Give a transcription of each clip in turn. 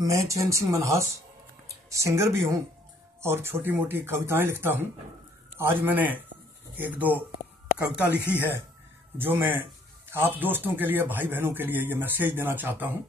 मैं चैन सिंह मनहास सिंगर भी हूँ और छोटी मोटी कविताएँ लिखता हूँ। आज मैंने एक दो कविता लिखी है जो मैं आप दोस्तों के लिए भाई बहनों के लिए ये मैसेज देना चाहता हूँ।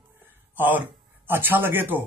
और अच्छा लगे तो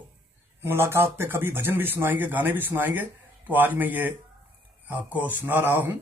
मुलाकात पे कभी भजन भी सुनाएँगे, गाने भी सुनाएँगे। तो आज मैं ये आपको सुना रहा हूँ।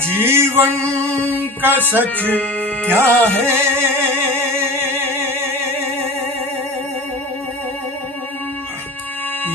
जीवन का सच क्या है?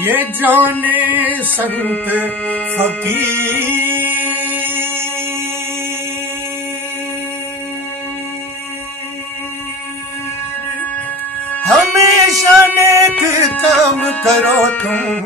ये जाने संत फकीर। हमेशा नेक काम करो तुम,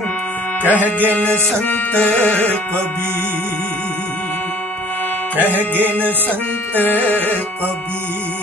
कह गिन संत कबीर। कह गिन संत कबीर।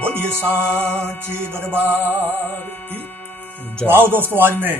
बोलिए सांची दरबार की। वाह दोस्तों आज मैं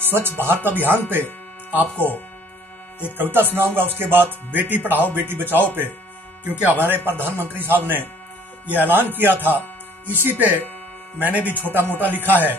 स्वच्छ भारत अभियान पे आपको एक कविता सुनाऊँगा उसके बाद बेटी पढ़ाओ बेटी बचाओ पे क्योंकि हमारे प्रधानमंत्री साहब ने ये ऐलान किया था। इसी पे मैंने भी छोटा मोटा लिखा है।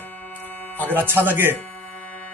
अगर अच्छा लगे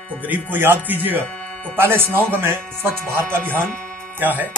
तो गरीब को याद कीजिएगा। तो पहले सुनाऊँगा मैं स्वच्छ भारत अभियान, क्या है?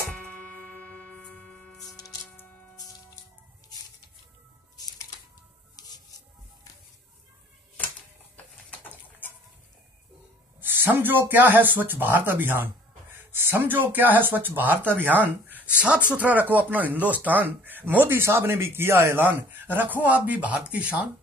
समझो क्या है स्वच्छ भारत अभियान। समझो क्या है स्वच्छ भारत अभियान। साफ़ सुथरा रखो अपना हिंदुस्तान। मोदी साहब ने भी किया ऐलान। रखो आप भी भारत की शान।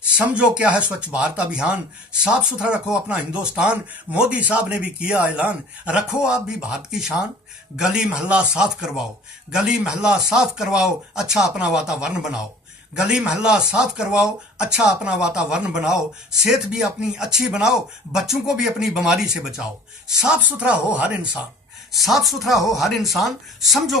समझो क्या है स्वच्छ भारत अभियान? साफ़ सुथरा रखो अपना हिंदुस्तान। मोदी साहब ने भी किया ऐलान। रखो आप भी भारत की शान। गली मोहल्ला साफ़ करवाओ। गली मोहल्ला साफ़ करवाओ अच्छा अपना वातावरण बनाओ। गली मोहल्ला साफ़ करवाओ अच्छा अपना वातावरण बनाओ। सेहत भी अपनी अच्छी बनाओ। बच्चों को भी अपनी बीमारी से बचाओ। साफ़ सुथरा हो हर इंसान। साफ़ सुथरा हो, हर इंसान समझो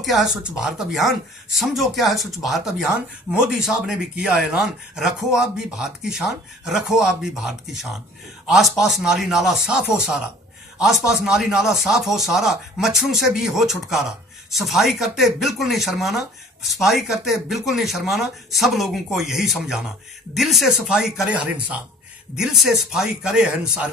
क्या है स्वच्छ भारत अभियान, समझो क्या है स्वच्छ भारत अभियान। मोदी साहब ने भी किया ऐलान, रखो आप भी भारत की शान, रखो आप भी भारत की शान। आसपास नाली नाला साफ़ हो सारा, आसपास नाली नाला साफ़ हो सारा, मच्छरों से भी हो छुटकारा। सफ़ाई करते बिल्कुल नहीं शर्माना, सफ़ाई करते बिल्कुल नहीं शर्माना, सब लोगों को यही समझाना। दिल से सफ़ाई करे हर इंसान। दिल से सफ़ाई करे हर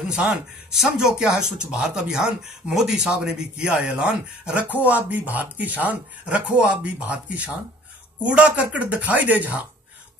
इंसान। समझो क्या है स्वच्छ भारत अभियान। मोदी साहब ने भी किया ऐलान। रखो आप भी भारत की शान, रखो आप भी भारत की शान। कूड़ा करकट दिखाई दे जहाँ,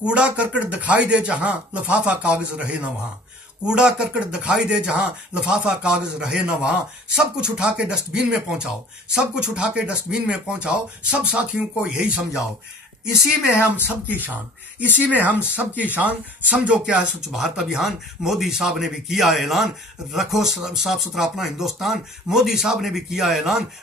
कूड़ा करकट दिखाई दे जहाँ लफाफा कागज़ रहे न वहाँ। कूड़ा करकट दिखाई दे जहाँ लफाफा कागज़ रहे न वहाँ। सब कुछ उठा के डस्टबिन में पहुंचाओ, सब कुछ उठा के डस्टबिन में पहुंचाओ। सब साथियों को यही समझाओ। इसी में है हम सबकी शान, इसी में हम सबकी शान। समझो क्या है स्वच्छ भारत अभियान? मोदी साहब ने भी किया ऐलान, रखो साफ़ सुथरा अपना हिंदुस्तान। मोदी साहब ने भी किया ऐलान,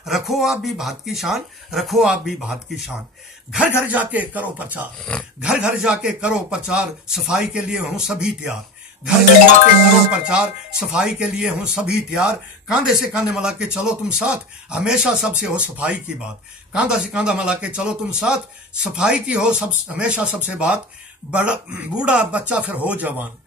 रखो आप भी भारत की शान, रखो आप भी भारत की शान। घर घर जाके करो प्रचार घर घर जाके करो प्रचार। सफ़ाई के लिए हूँ सभी तैयार। घर घर जाके करो प्रचार सफ़ाई के लिए हूँ सभी तैयार। कांधे से कांधे मिला के चलो तुम साथ। हमेशा सबसे हो सफ़ाई की बात। कांधा से कांधा मिला के चलो तुम साथ। सफ़ाई की हो सब, हमेशा सबसे बात। बड़ा, बूढ़ा बच्चा फिर हो जवान।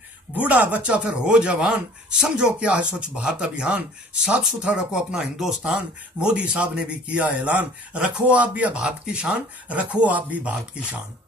बूढ़ा बच्चा फिर हो जवान। समझो क्या है स्वच्छ भारत अभियान। साफ़ सुथरा रखो अपना हिंदुस्तान। मोदी साहब ने भी किया ऐलान। रखो आप भी भारत की शान। रखो आप भी भारत की शान।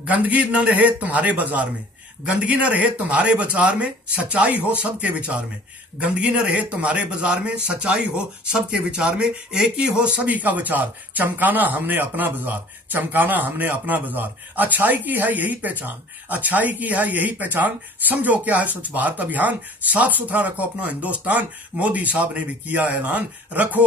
गंदगी न रहे तुम्हारे बाज़ार में। गंदगी न रहे तुम्हारे बाज़ार में सच्चाई हो सबके विचार में। गंदगी न रहे तुम्हारे बाज़ार में सच्चाई हो सबके विचार में। एक ही हो सभी का विचार। चमकाना हमने अपना बाज़ार। चमकाना हमने अपना बाज़ार। अच्छाई की है यही पहचान। अच्छाई की है यही पहचान। समझो क्या है स्वच्छ भारत अभियान। साफ़ सुथरा रखो अपना हिंदुस्तान। मोदी साहब ने भी किया ऐलान। रखो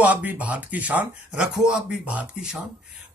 आप भी भारत की शान। रखो आप भी भारत की शान।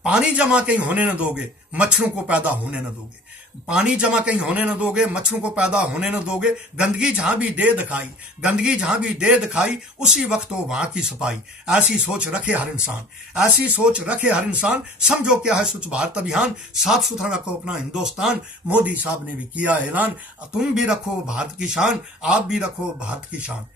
पानी जमा कहीं होने न दोगे, मच्छरों को पैदा होने न दोगे। पानी जमा कहीं होने न दोगे, मच्छरों को पैदा होने न दोगे। गंदगी जहाँ भी दे दिखाई, गंदगी जहाँ भी दे दिखाई, उसी वक्त हो वहाँ की सफ़ाई। ऐसी सोच रखे हर इंसान। ऐसी सोच रखे हर इंसान। समझो क्या है स्वच्छ भारत अभियान। साफ़ सुथरा रखो अपना हिंदुस्तान। मोदी साहब ने भी किया ऐलान। तुम भी रखो भारत की शान। आप भी रखो भारत की शान।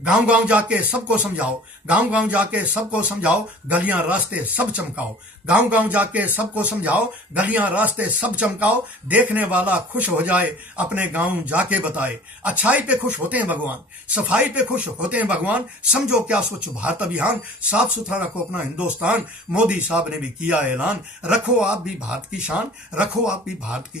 गाँव गाँव जाके सबको समझाओ। गाँव गाँव जाके सबको समझाओ। गलियाँ, रास्ते सब चमकाओ। गाँव गाँव जाके सबको समझाओ, गलियाँ, रास्ते सब चमकाओ, देखने वाला खुश हो जाए, अपने गाँव जाके बताए। अच्छाई पे खुश होते हैं भगवान, सफ़ाई पे खुश होते हैं भगवान, समझो क्या स्वच्छ भारत अभियान, साफ़ सुथरा रखो अपना हिंदुस्तान, मोदी साहब ने भी किया ऐलान, रखो आप भी भारत की शान, रखो आप भी भारत की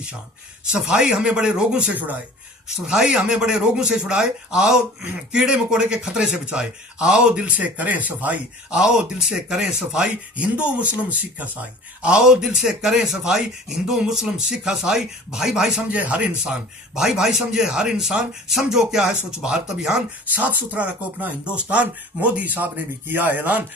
शान। सफ़ाई हमें बड़े रोगों से छुड़ाए सफ़ाई हमें बड़े रोगों से छुड़ाए। आओ, कीड़े मकोड़े के खतरे से बचाए। आओ, दिल से करें सफ़ाई। आओ, दिल से करें सफ़ाई, हिंदू मुस्लिम सिख ईसाई आओ, दिल से करें सफ़ाई, हिंदू मुस्लिम सिख ईसाई भाई भाई समझे हर इंसान। भाई भाई समझे हर इंसान। समझो क्या है स्वच्छ भारत अभियान। साफ़ सुथरा रखो अपना हिंदुस्तान। मोदी साहब ने भी किया ऐलान।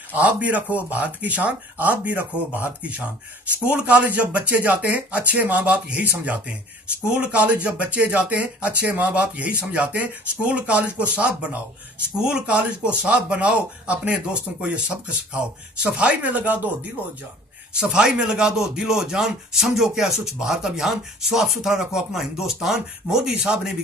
आप भी रखो भारत की शान। आप भी रखो भारत की शान। स्कूल, कॉलेज जब बच्चे जाते हैं, अच्छे माँ बाप यही समझाते हैं। स्कूल, कॉलेज जब बच्चे जाते हैं, अच्छे अच्छे माँ बाप यही समझाते हैं, स्कूल कॉलेज को साफ़ बनाओ। स्कूल कॉलेज को साफ़ बनाओ, अपने दोस्तों को ये सबक सिखाओ। सफ़ाई में लगा दो, दिलो जान। सफ़ाई में लगा दो, दिलो जान। समझो क्या स्वच्छ भारत अभियान। साफ़ सुथरा रखो अपना हिंदुस्तान। मोदी साहब ने भी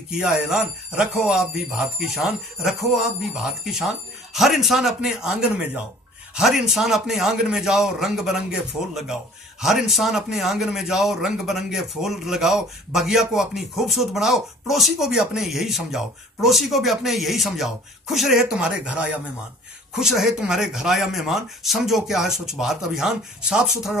किया ऐलान। रखो आप भी भारत की शान। रखो आप भी भारत की शान। हर इंसान अपने आँगन में जाओ। हर इंसान अपने आँगन में जाओ, रंग बिरंगे फूल लगाओ। हर इंसान अपने आँगन में जाओ, रंग बिरंगे फूल लगाओ। बगिया को अपनी खूबसूरत बनाओ, पड़ोसी को भी अपने यही समझाओ। पड़ोसी को भी अपने यही समझाओ। खुश रहे तुम्हारे घर आया मेहमान। खुश रहे तुम्हारे घर आया मेहमान। समझो क्या है स्वच्छ भारत अभियान। साफ़ सुथरा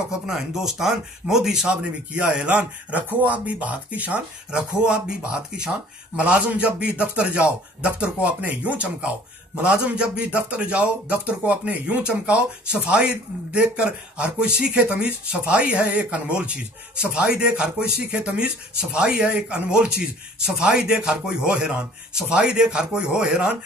रखो अपना हिंदुस्तान। मोदी साहब ने भी किया ऐलान। रखो आप भी भारत की शान। रखो आप भी भारत की शान। मुलाजम जब भी दफ्तर जाओ, दफ्तर को अपने यूँ चमकाओ। मुलाजम, जब भी दफ्तर जाओ, दफ्तर को अपने यूँ चमकाओ, सफ़ाई देखकर हर कोई सीखे तमीज, सफ़ाई है एक अनमोल चीज़। सफ़ाई देख हर कोई सीखे तमीज, सफ़ाई है एक अनमोल चीज़। सफ़ाई देख हर कोई हो हैरान। सफ़ाई देख हर कोई हो हैरान।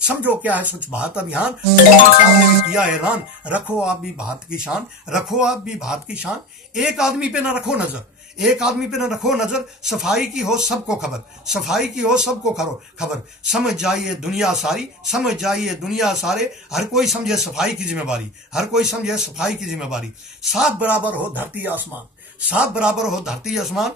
समझो क्या है स्वच्छ भारत अभियान? ने भी किया ऐलान रखो आप भी भारत की शान, रखो आप भी भारत की शान। एक आदमी पे ना रखो नज़र। एक आदमी पे न रखो नज़र। सफ़ाई की हो सबको खबर। सफ़ाई की हो सबको खबर। समझ जाइए दुनिया सारी, समझ जाइए दुनिया सारे, हर कोई समझे सफ़ाई की जिम्मेवारी, हर कोई समझे सफ़ाई की जिम्मेवारी। सात बराबर हो धरती आसमान साफ़ बराबर हो धरती आसमान,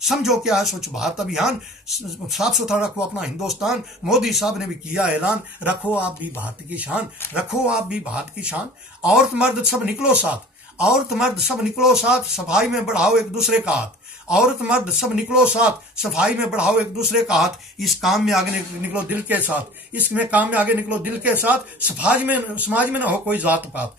समझो क्या है, स्वच्छ भारत अभियान, साफ़ सुथरा रखो अपना हिंदुस्तान, मोदी साहब ने भी किया ऐलान, रखो आप भी भारत की शान, रखो आप भी भारत की शान। औरत मर्द सब निकलो साथ, औरत मर्द सब निकलो साथ, सफ़ाई में बढ़ाओ एक दूसरे का हाथ। औरत मर्द सब निकलो साथ, सफ़ाई में बढ़ाओ एक दूसरे का हाथ, इस काम में आगे निकलो दिल के साथ, इसमें काम में आगे निकलो दिल के साथ, समाज में समाज में ना हो कोई जात पात,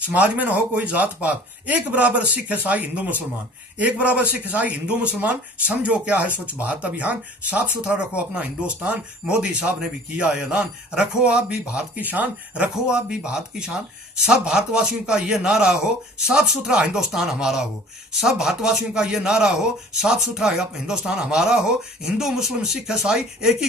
समाज में ना हो कोई जात पात, एक बराबर सिख ईसाई हिंदू मुसलमान, एक बराबर सिख ईसाई हिंदू मुसलमान, समझो क्या है स्वच्छ भारत अभियान, साफ़ सुथरा रखो अपना हिंदुस्तान, मोदी साहब ने भी किया ऐलान, रखो आप भी भारत की शान, रखो आप भी भारत की शान, सब भारतवासियों का ये नारा हो, साफ़ सुथरा हिंदुस्तान हमारा हो, सब भारतवासियों का ये नारा हो साफ़ सुथरा हिंदुस्तान हमारा हो, हिंदू मुस्लिम सिख ईसाई एक ही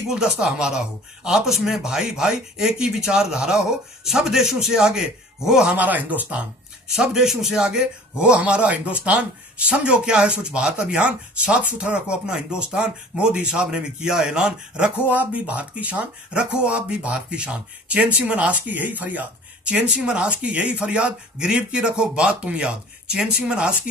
गुलदस्ता हमारा हो। आपस में भाई भाई एक ही विचारधारा हो। सब देशों से आगे हो हमारा हिंदुस्तान। सब देशों से आगे हो हमारा हिंदुस्तान। समझो क्या है स्वच्छ भारत अभियान? साफ़ सुथरा रखो अपना हिंदुस्तान। मोदी साहब ने भी किया ऐलान। रखो आप भी भारत की शान। रखो आप भी भारत की शान। चैन सिंह मनास की यही फरियाद। चैन सिंह मनहास की यही फरियाद। गरीब की रखो बात तुम याद। चैन सिंह मनहास की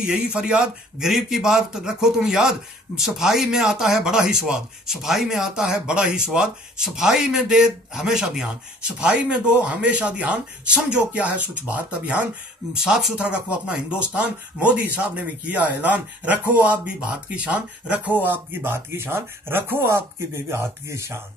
यही फरियाद, गरीब की बात रखो तुम याद। सफ़ाई में आता है बड़ा ही स्वाद, सफ़ाई में आता है बड़ा ही स्वाद। सफ़ाई में दे हमेशा ध्यान, सफ़ाई में दो हमेशा ध्यान। समझो क्या है स्वच्छ भारत अभियान। साफ़ सुथरा रखो अपना हिंदुस्तान। मोदी साहब ने भी किया ऐलान, रखो आप भी भारत की शान, रखो आपकी भारत की शान, रखो आपकी भारत की शान।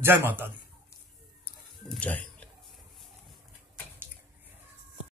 जय माता दी। जय।